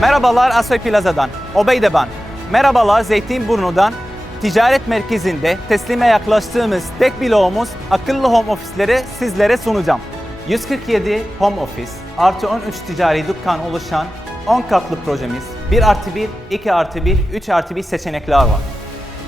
Merhabalar Asoy Plaza'dan, Obeyde ben. Merhabalar Zeytinburnu'dan. Ticaret merkezinde teslime yaklaştığımız tek bloğumuz akıllı home ofisleri sizlere sunacağım. 147 home office artı 13 ticari dükkan oluşan 10 katlı projemiz 1 artı 1, 2 artı 1, 3 artı 1 seçenekler var.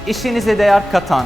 İşinize değer katan,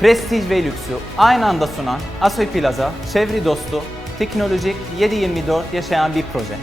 prestij ve lüksü aynı anda sunan Asoy Plaza, çevre dostu, teknolojik 7-24 yaşayan bir proje.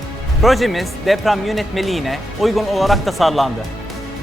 Projemiz deprem yönetmeliğine uygun olarak tasarlandı.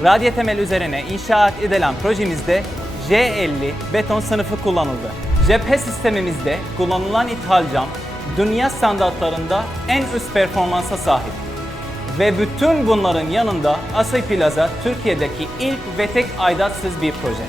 Radyo temel üzerine inşaat edilen projemizde J50 beton sınıfı kullanıldı. Cephe sistemimizde kullanılan ithal cam, dünya standartlarında en üst performansa sahip. Ve bütün bunların yanında Asoy Plaza Türkiye'deki ilk ve tek aidatsız bir proje.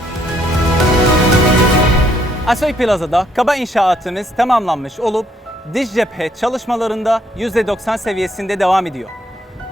Asoy Plaza'da kaba inşaatımız tamamlanmış olup dış cephe çalışmalarında %90 seviyesinde devam ediyor.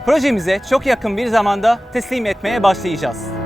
Projemize çok yakın bir zamanda teslim etmeye başlayacağız.